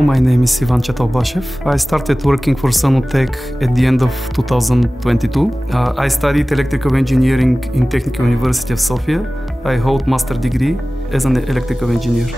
My name is Ivan Chatalbashev. I started working for SUNOTEC at the end of 2022. Uh, I studied electrical engineering in Technical University of Sofia. I hold master degree as an electrical engineer.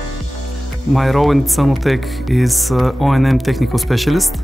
My role in SUNOTEC is uh, O&M technical specialist.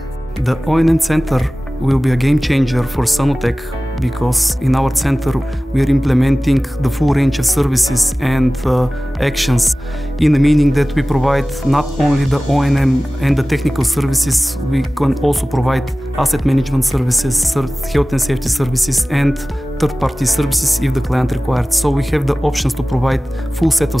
The O&M center will be a game changer for SUNOTEC because in our center we are implementing the full range of services and uh, actions in the meaning that we provide not only the O&M and the technical services, we can also provide asset management services, health and safety services and third-party services if the client required. So we have the options to provide full set of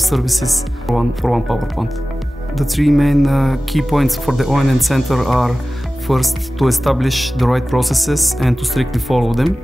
services for one, for one power plant. The three main uh, key points for the O&M center are First, to establish the right processes and to strictly follow them.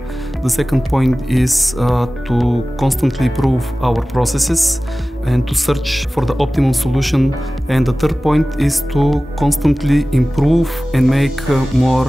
The second point is uh, to constantly improve our processes and to search for the optimum solution. And the third point is to constantly improve and make uh, more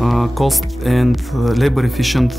uh, cost and uh, labor efficient.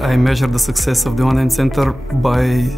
I measure the success of the O&M center by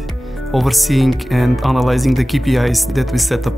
overseeing and analyzing the KPIs that we set up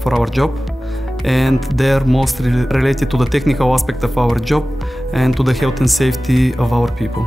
for our job and they're mostly related to the technical aspect of our job and to the health and safety of our people.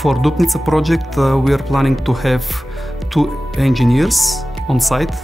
For Dupnica project, uh, we are planning to have two engineers on site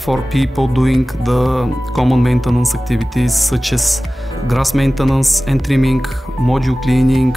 for people doing the common maintenance activities such as grass maintenance and trimming, module cleaning,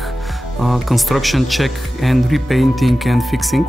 uh, construction check and repainting and fixing.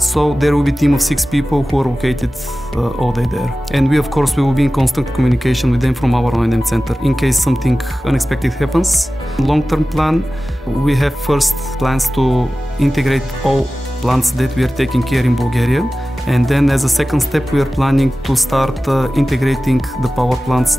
So there will be a team of six people who are located uh, all day there. And we, of course, we will be in constant communication with them from our O&M center in case something unexpected happens. Long-term plan, we have first plans to integrate all plants that we are taking care in Bulgaria. And then as a second step, we are planning to start uh, integrating the power plants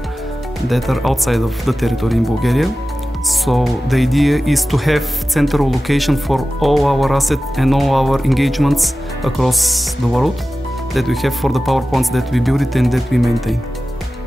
that are outside of the territory in Bulgaria. So the idea is to have central location for all our assets and all our engagements across the world that we have for the power plants that we build it and that we maintain.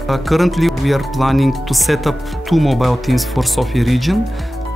Uh, currently we are planning to set up two mobile teams for Sofia region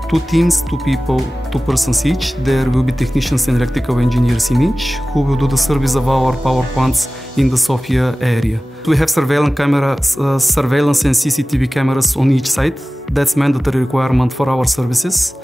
two teams, two people, two persons each. There will be technicians and electrical engineers in each who will do the service of our power plants in the Sofia area. We have surveillance cameras, uh, surveillance and CCTV cameras on each site. That's mandatory requirement for our services.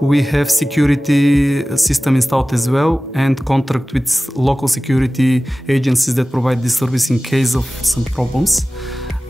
We have security system installed as well and contract with local security agencies that provide this service in case of some problems.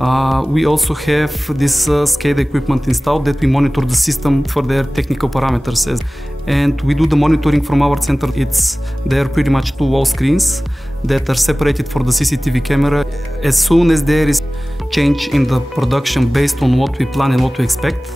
Uh, we also have this uh, SCADA equipment installed that we monitor the system for their technical parameters. And we do the monitoring from our center. It's there pretty much two wall screens that are separated for the CCTV camera. As soon as there is change in the production based on what we plan and what we expect,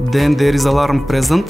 then there is alarm present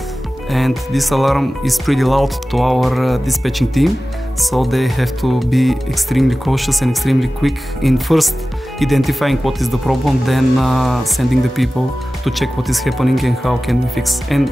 and this alarm is pretty loud to our uh, dispatching team so they have to be extremely cautious and extremely quick in first identifying what is the problem, then uh, sending the people to check what is happening and how can we fix and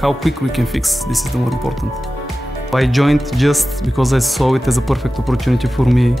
how quick we can fix. This is the more important. I joined just because I saw it as a perfect opportunity for me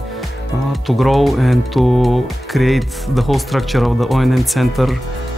uh, to grow and to create the whole structure of the O&M center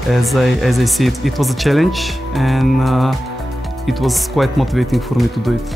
as I, as I see it. It was a challenge and uh, it was quite motivating for me to do it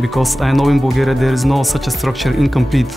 because I know in Bulgaria there is no such a structure incomplete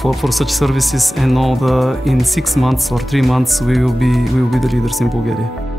for, for such services and know in six months or three months we will be we will be the leaders in Bulgaria.